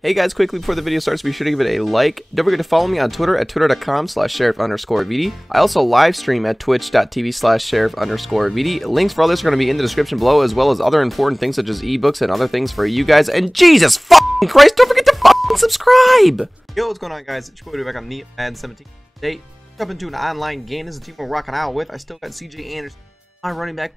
Hey guys, quickly before the video starts, be sure to give it a like. Don't forget to follow me on Twitter at twitter.com slash sheriff underscore VeeDii. I also live stream at twitch.tv slash sheriff underscore VeeDii. Links for all this are going to be in the description below, as well as other important things such as ebooks and other things for you guys. And Jesus fucking Christ, don't forget to fucking subscribe! Yo, what's going on guys? It's Chico back on Neat Madden 17. Today, jump into an online game. This is a team we're rocking out with. I still got CJ Anderson on running back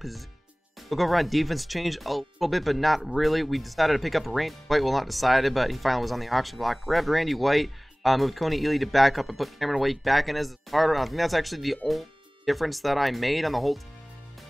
position. We'll go over on defense change a little bit, but not really. We decided to pick up Randy White. Well, not decided, but he finally was on the auction block. Grabbed Randy White, uh, moved Coney Ely to back up and put Cameron Wake back in as the starter. I think that's actually the only difference that I made on the whole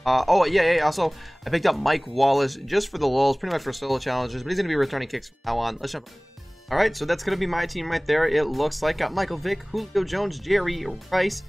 uh, oh, yeah, yeah, also, I picked up Mike Wallace just for the lulls, pretty much for solo challenges, but he's going to be returning kicks from now on. Let's jump Alright, so that's going to be my team right there. It looks like got Michael Vick, Julio Jones, Jerry Rice,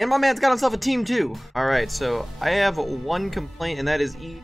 and my man's got himself a team too. Alright, so I have one complaint, and that is E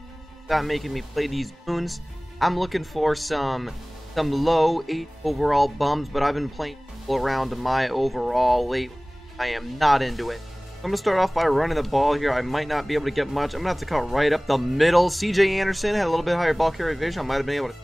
not making me play these goons. I'm looking for some some low 8 overall bums, but I've been playing around my overall late. I am not into it. I'm to start off by running the ball here. I might not be able to get much. I'm to have to cut right up the middle. CJ Anderson had a little bit higher ball carry vision. I might have been able to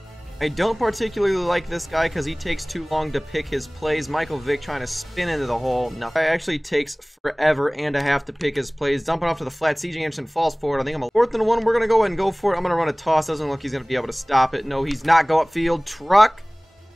I don't particularly like this guy because he takes too long to pick his plays. Michael Vick trying to spin into the hole. No, it actually takes forever and a half to pick his plays. Dumping off to the flat. CJ Anderson falls forward. I think I'm a fourth and one. We're going to go ahead and go for it. I'm going to run a toss. Doesn't look he's going to be able to stop it. No, he's not. Go upfield. Truck.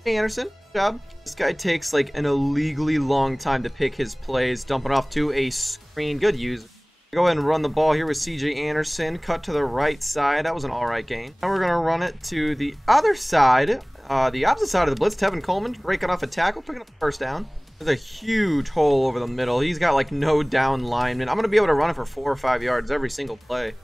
Hey, Anderson. Job. This guy takes like an illegally long time to pick his plays. Dumping off to a screen. Good use. Go ahead and run the ball here with CJ Anderson. Cut to the right side. That was an alright game. Now we're going to run it to the other side. Uh, the opposite side of the blitz. Tevin Coleman breaking off a tackle. Picking up first down. There's a huge hole over the middle. He's got like no down lineman. I'm going to be able to run it for four or five yards every single play.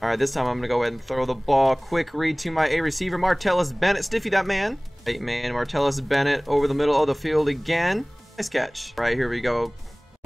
All right, this time I'm going to go ahead and throw the ball. Quick read to my A receiver, Martellus Bennett. Stiffy that man. Right, man. Martellus Bennett over the middle of the field again. Nice catch. All right, here we go.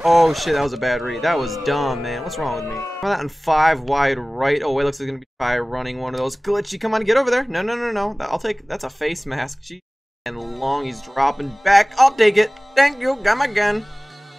Oh shit, that was a bad read. That was dumb, man. What's wrong with me? Run that on five wide right. Oh, wait, looks like it's gonna be by running one of those. Glitchy, come on, get over there. No, no, no, no. I'll take. That's a face mask. She and long. He's dropping back. I'll take it. Thank you. Got my gun.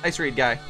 Nice read, guy.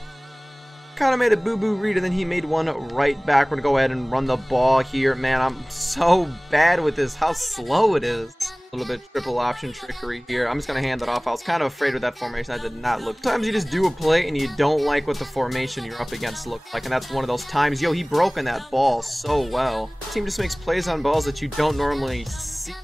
Kind of made a boo-boo read, and then he made one right back. We're gonna go ahead and run the ball here. Man, I'm so bad with this. How slow it is. A little bit triple option trickery here. I'm just going to hand that off. I was kind of afraid with that formation. That did not look. Sometimes you just do a play and you don't like what the formation you're up against looks like. And that's one of those times. Yo, he broke in that ball so well. The team just makes plays on balls that you don't normally see.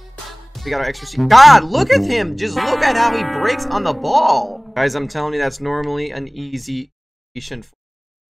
We got our extra seat. God, look at him. Just look at how he breaks on the ball. Guys, I'm telling you, that's normally an easy patient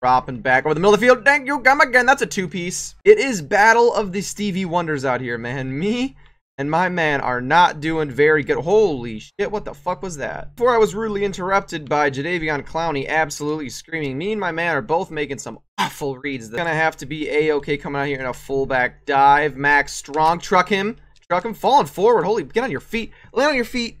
dropping back over the middle of the field. Thank you. Come again. That's a two-piece. It is Battle of the Stevie Wonders out here, man. Me and my man are not doing very good. Holy shit, what the fuck was that? Before I was rudely interrupted by Jadeveon Clowney absolutely screaming, me and my man are both making some awful reads. They're gonna have to be a-okay coming out here in a fullback dive. Mack Strong, truck him, truck him, falling forward. Holy, get on your feet, land on your feet,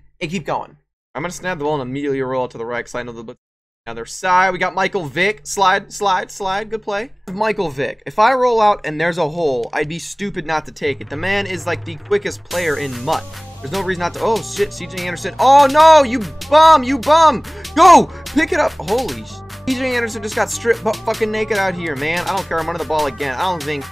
and keep going. I'm gonna snap the ball and immediately roll it to the right because I know the Other side, we got Michael Vick. Slide, slide, slide. Good play. Michael Vick. If I roll out and there's a hole, I'd be stupid not to take it. The man is like the quickest player in MUT. There's no reason not to. Oh, shit. CJ Anderson. Oh, no. You bum. You bum. Go. Pick it up. Holy CJ Anderson just got stripped but fucking naked out here, man. I don't care. I'm running the ball again. I don't think...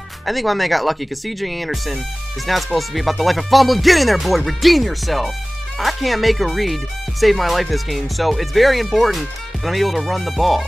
I think my man got lucky because CJ Anderson is not supposed to be about the life of fumbling. Get in there, boy. Redeem yourself. I can't make a read save my life this game, so it's very important I'm able to run the ball.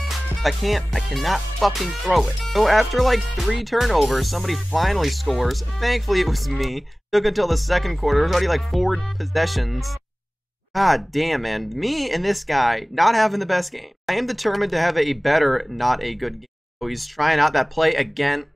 I can't, I cannot fucking throw it. So after like three turnovers, somebody finally scores. Thankfully, it was me. Took until the second quarter. There was already like four possessions. God damn, man. Me and this guy not having the best game. I am determined to have a better, not a good game. So he's trying out that play again.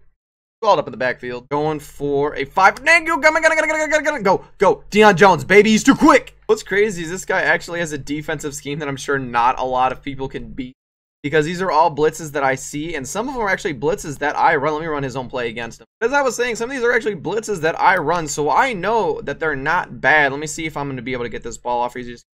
Called up in the backfield. Going for a five. Thank you. Go, go, go. Deion Jones, baby. He's too quick. What's crazy is this guy actually has a defensive scheme that I'm sure not a lot of people can beat. Because these are all blitzes that I see, and some of them are actually blitzes that I run. Let me run his own play against him. As I was saying, some of these are actually blitzes that I run, so I know that they're not bad. Let me see if I'm going to be able to get this ball off. He's just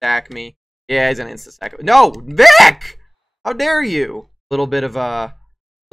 stack me. Yeah, he's going to insta stack. No, Vick! How dare you? A little bit of a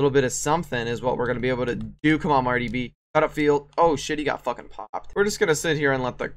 little bit of something is what we're going to be able to do. Come on, Marty B. Cut up field. Oh, shit, he got fucking popped. We're just going to sit here and let the...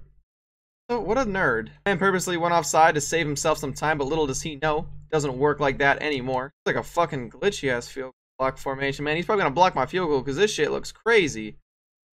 Oh, what a nerd. Man purposely went offside to save himself some time, but little does he know. Doesn't work like that anymore. It's like a fucking glitchy-ass field block formation. Man, he's probably going to block my field goal because this shit looks crazy.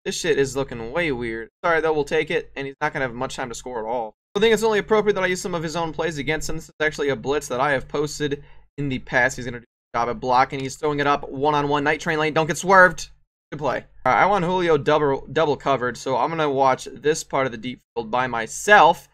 This shit is looking way weird. Sorry, though, we'll take it, and he's not going to have much time to score at all. I think it's only appropriate that I use some of his own plays against him. This is actually a blitz that I have posted in the past. He's going to do job at blocking. He's throwing it up one-on-one. Night Train Lane. Don't get swerved. Good play. I want Julio double double covered, so I'm going to watch this part of the deep field by myself.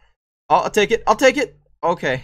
I'll, I'll take it. I'll take it. Okay.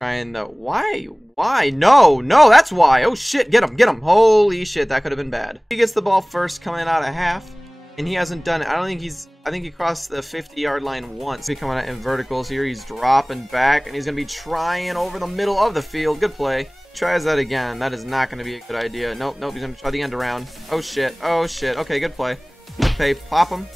Trying the... Why? Why? No, no, that's why. Oh, shit. Get him. Get him. Holy shit, that could have been bad. He gets the ball first coming out of half, and he hasn't done it. I don't think he's... I think he crossed the 50-yard line once. He's coming out in verticals here. He's dropping back, and he's going to be trying over the middle of the field. Good play. Tries that again. That is not going to be a good idea. Nope, nope. He's going to try the end around. Oh, shit. Oh, shit. Okay, good play. Play. Pop him.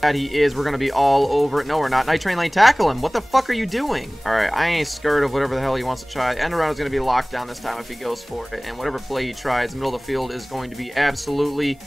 That he is. We're going to be all over it. No, we're not. Night Train Lane, tackle him. What the fuck are you doing? All right, I ain't scared of whatever the hell he wants to try. End around is going to be locked down this time if he goes for it. And whatever play he tries, middle of the field is going to be absolutely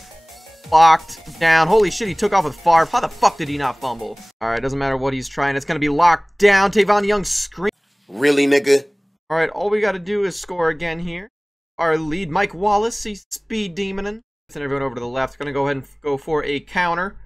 locked down. Holy shit, he took off with Favre. How the fuck did he not fumble? All right, doesn't matter what he's trying. It's going to be locked down. Tavon Young scream. Really, nigga? All right, all we got to do is score again here. Our lead, Mike Wallace, he's speed demoning. Send everyone over to the left. Going to go ahead and go for a counter.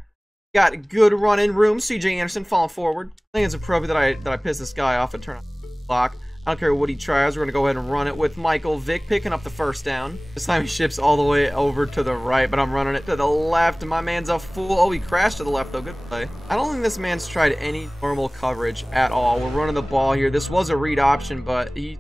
Got good run in room. CJ Anderson falling forward. I think it's appropriate that I that I piss this guy off and turn on the clock. I don't care what he tries. We're going to go ahead and run it with Michael Vick picking up the first down. This time he ships all the way over to the right, but I'm running it to the left. My man's a fool. Oh, he crashed to the left, though. Good play. I don't think this man's tried any normal coverage at all. We're running the ball here. This was a read option, but he,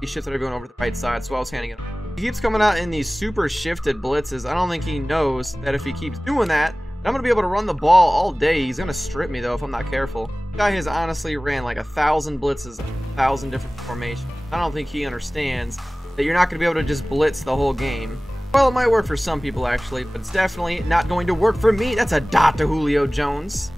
he shifted everyone over to the right side, so I was handing it. He keeps coming out in these super shifted blitzes. I don't think he knows that if he keeps doing that, I'm going to be able to run the ball all day. He's going to strip me, though, if I'm not careful. The guy has honestly ran like a thousand blitzes, a thousand different formations. I don't think he understands that you're not going to be able to just blitz the whole game. Well, it might work for some people, actually, but it's definitely not going to work for me. That's a dot to Julio Jones.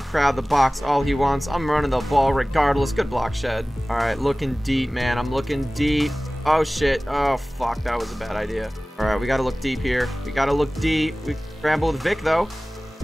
Crowd the box all he wants. I'm running the ball regardless. Good block shed. All right, looking deep, man. I'm looking deep. Oh, shit. Oh, fuck. That was a bad idea. All right, we got to look deep here. We got to look deep. We scramble with Vick, though.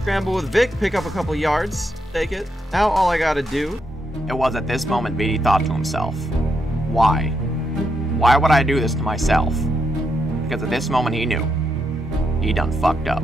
Scramble with Vick, pick up a couple yards, take it. Now all I gotta do... It was at this moment VeeDii thought to himself, why? Why would I do this to myself? Because at this moment he knew. He done fucked up.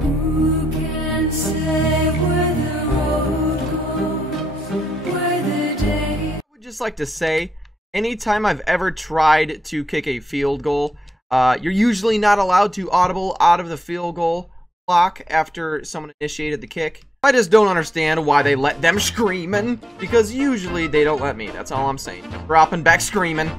Who can say where the road goes, where the day... I would just like to say, anytime I've ever tried to kick a field goal, uh, you're usually not allowed to audible out of the field goal block after someone initiated the kick. I just don't understand why they let them screaming, because usually they don't let me, that's all I'm saying. Dropping back screaming,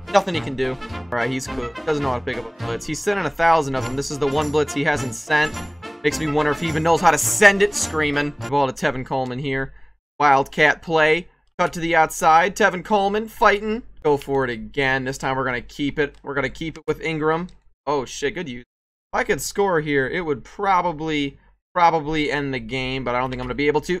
nothing he can do. Alright, he's cool, doesn't know how to pick up a blitz. He's sending a thousand of them, this is the one blitz he hasn't sent. Makes me wonder if he even knows how to send it screaming. Ball to Tevin Coleman here. Wildcat play, cut to the outside, Tevin Coleman fighting. Go for it again, this time we're gonna keep it. We're gonna keep it with Ingram. Oh shit, good use. If I could score here, it would probably, probably end the game, but I don't think I'm going to be able to.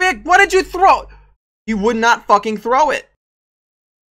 Vick, what did you throw? You would not fucking throw it.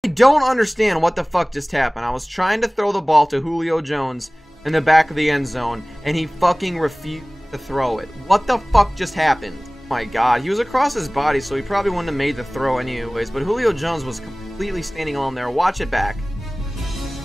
I don't understand what the fuck just happened. I was trying to throw the ball to Julio Jones in the back of the end zone, and he fucking refused to throw it. What the fuck just happened? My god, he was across his body, so he probably wouldn't have made the throw anyways, but Julio Jones was completely standing alone there. Watch it back.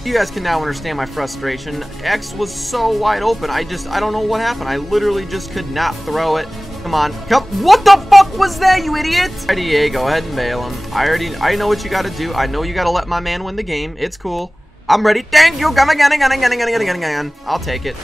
You guys can now understand my frustration. X was so wide open. I just, I don't know what happened. I literally just could not throw it. Come on. Come. What the fuck was that, you idiot? Ready, go ahead and bail him. I already, I know what you got to do. I know you got to let my man win the game. It's cool. I'm ready. Thank you. Come again, again, again, again, again, again. I'll take it.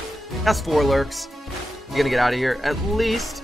That's four lurks. You're gonna get out of here. At least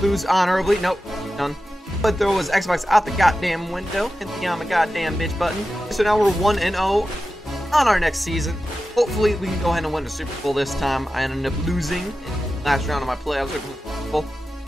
lose honorably. Nope. Done. But throw his Xbox out the goddamn window. Hit the I'm a goddamn bitch button. So now we're 1 and 0 on our next season. Hopefully, we can go ahead and win the Super Bowl this time. I ended up losing last round of my playoffs.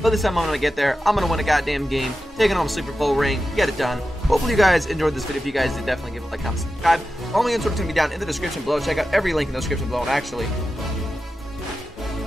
But this time I'm going to get there. I'm going to win a goddamn game, taking on a Super Bowl ring, get it done. Hopefully you guys enjoyed this video. If you guys did, definitely give it a like, comment, subscribe. All my info is going to be down in the description below. Check out every link in the description below. And actually,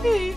hey.